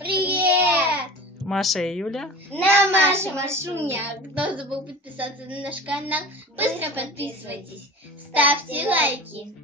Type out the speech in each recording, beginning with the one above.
Привет! Маша и Юля. На Маша Машуня. Кто забыл подписаться на наш канал, быстро подписывайтесь. Ставьте лайки.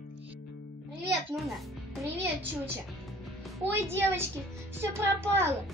Привет, Нуна. Привет, Чуча. Ой, девочки, все пропало.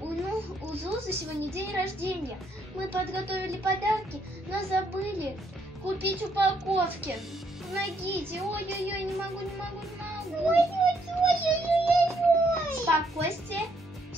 У, ну, у Зузы сегодня день рождения. Мы подготовили подарки, но забыли купить упаковки. Помогите. Ой-ой-ой, не могу, не могу, не могу. Ой-ой-ой-ой-ой-ой. Спокойствие.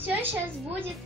Все сейчас будет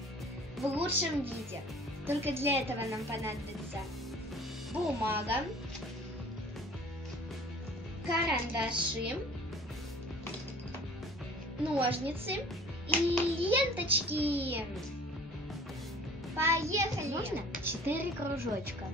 в лучшем виде. Только для этого нам понадобится бумага, карандаши, ножницы и ленточки. Поехали! Нужно 4 кружочка.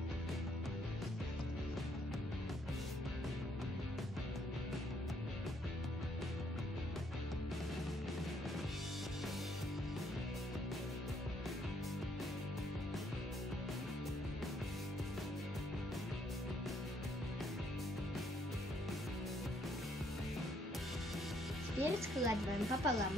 Теперь складываем пополам.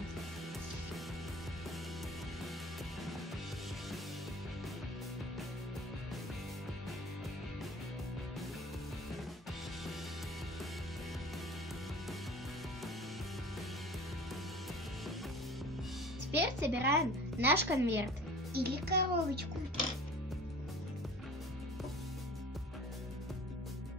Теперь собираем наш конверт или коробочку.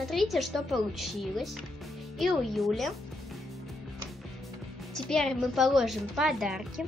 Смотрите, что получилось. И у Юли. Теперь мы положим подарки.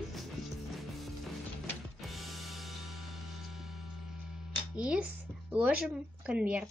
И сложим конверт.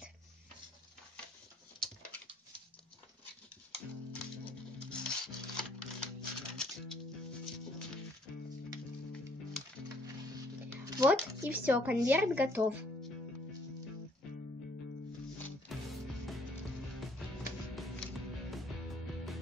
Вот и все, конверт готов.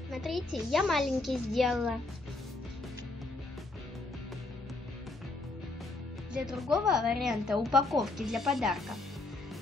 Смотрите, я маленький сделала. Для другого варианта упаковки для подарка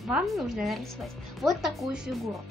вам нужно нарисовать вот такую фигуру.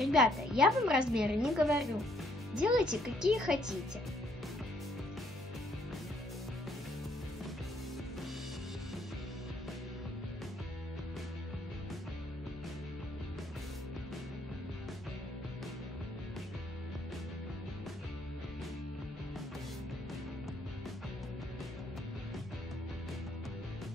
Ребята, я вам размеры не говорю. Делайте какие хотите.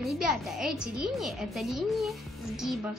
Ребята, эти линии это линии сгибов.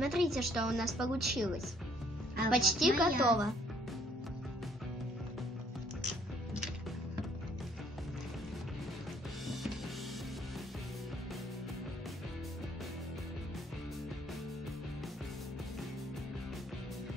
Смотрите, что у нас получилось. А Почти вот готово.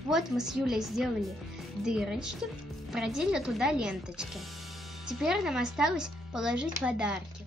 Вот мы с Юлей сделали дырочки, продели туда ленточки. Теперь нам осталось положить подарки.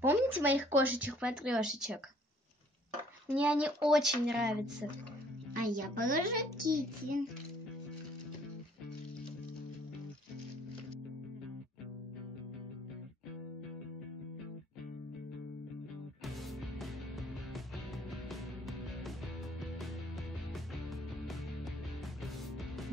Помните моих кошечек-матрешечек? Мне они очень нравятся. А я положу Кити.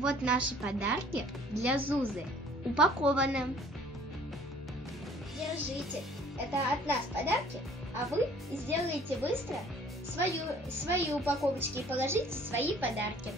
Вот наши подарки для Зузы. Упакованы. Держите. Это от нас подарки, а вы сделаете быстро свою, свои упаковочки и положите свои подарки.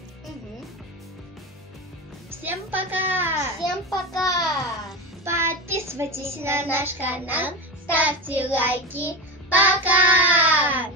Всем пока! Всем пока! Подписывайтесь на наш канал, ставьте лайки. Пока!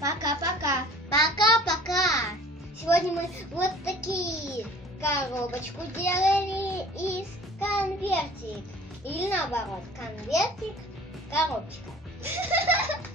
Пока-пока. Пока-пока! Сегодня мы вот такие коробочку делали из конвертик. Или наоборот, конвертик, коробочка.